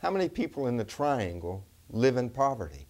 How many people in the Triangle live in poverty?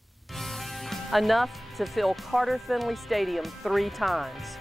Enough to fill Carter Finley Stadium three times.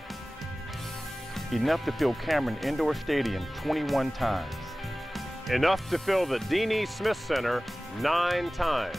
Enough to fill Cameron Indoor Stadium 21 times. Enough to fill the Dean E. Smith Center nine times.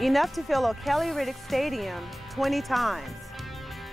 Enough to fill O'Kelly Riddick Stadium 20 times.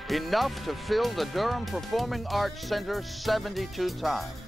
Enough to fill the Durham Performing Arts Center 72 times.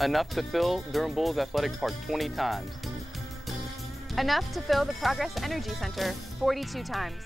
Enough to fill Durham Bulls Athletic Park 20 times. Enough to fill the Progress Energy Center 42 times.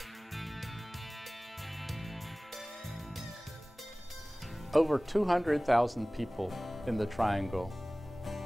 Over 200,000 people in the Triangle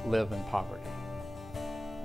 live in poverty.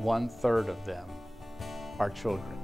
One third of them are children.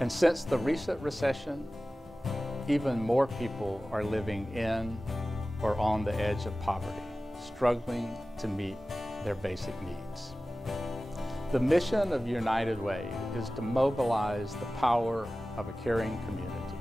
And since the recent recession, even more people are living in or on the edge of poverty, struggling to meet their basic needs. The mission of United Way is to mobilize the power of a caring community,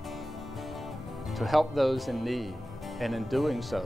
to help those in need, and in doing so,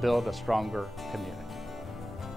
build a stronger community.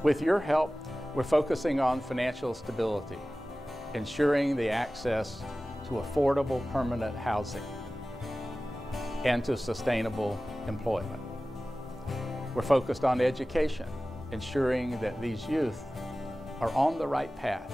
With your help, we're focusing on financial stability, ensuring the access to affordable permanent housing, and to sustainable employment. We're focused on education, ensuring that these youth are on the right path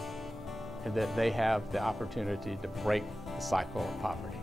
and that they have the opportunity to break the cycle of poverty.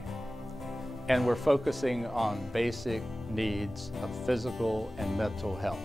And we're focusing on basic needs of physical and mental health,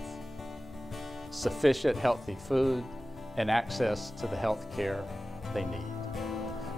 sufficient healthy food, and access to the health care they need.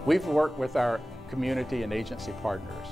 We've worked with our community and agency partners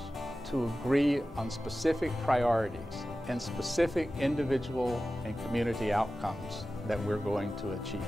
to agree on specific priorities and specific individual and community outcomes that we're going to achieve.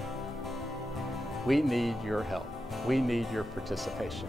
We need your help. We need your participation.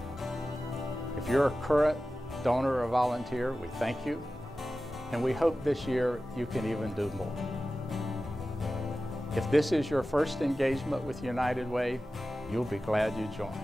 If you're a current donor or volunteer, we thank you, and we hope this year you can even do more. If this is your first engagement with United Way, you'll be glad you joined.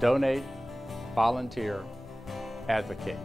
Donate, volunteer, advocate.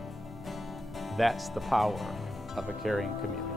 That's the power of a caring community.